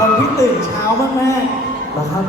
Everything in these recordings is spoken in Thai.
คนที่ตื่นเช้ามากๆนะครับ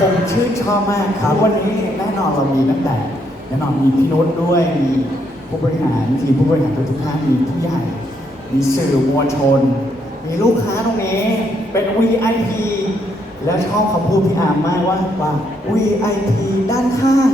ผมชื่นชอบมากครับ วันนี้แน่นอนเรามีตั้งแต่แน่นอนมีพี่นุชด้วย มีผู้บริหารทีมผู้บริหารทุกท่านมีผู้ใหญ่ มีสื่อมวลชน มีลูกค้าตรงนี้ เป็น VIP แล้วชอบคำพูดพี่อาร์มมากว่าว่า VIP ด้านข้าง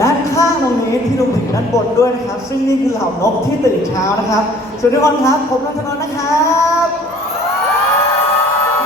ด้านข้างตรงนี้ที่รวมถึงด้านบนด้วยนะครับ ซึ่งนี่คือเหล่านกที่ตื่นเช้านะครับสวัสดีทุกคนครับ ผมนัทนนท์นะครับ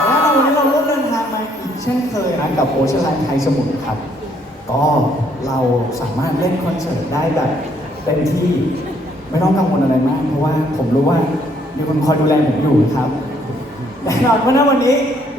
และในวันนี้เราร่วมเดินทางมาอีก เช่นเคยนะกับโอเชียนไลน์ไทยสมุทรครับ ก็เราสามารถเล่นคอนเสิร์ตได้แบบเต็มที่ไม่ต้องกังวลอะไรมาก เพราะว่าผมรู้ว่ามีคนคอยดูแลผมอยู่ครับแน่นอนเพราะนั้นวันนี้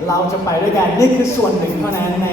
เราจะไปด้วยกันนี่คือส่วนหนึ่งเท่านั้นใน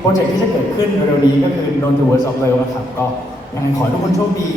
โปรเจกต์ที่จะเกิดขึ้นเร็วนี้ก็คือ Non to Words of Love นะครับก็ยังไงขอทุกคนโชคดี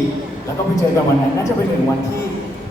แล้วก็ไปเจอกันวันนั้น น่าจะเป็นหนึ่งวันที่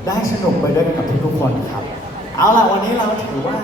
ได้สนุกไปด้วยกันกับทุกๆคนครับ เอาล่ะวันนี้เราถือว่า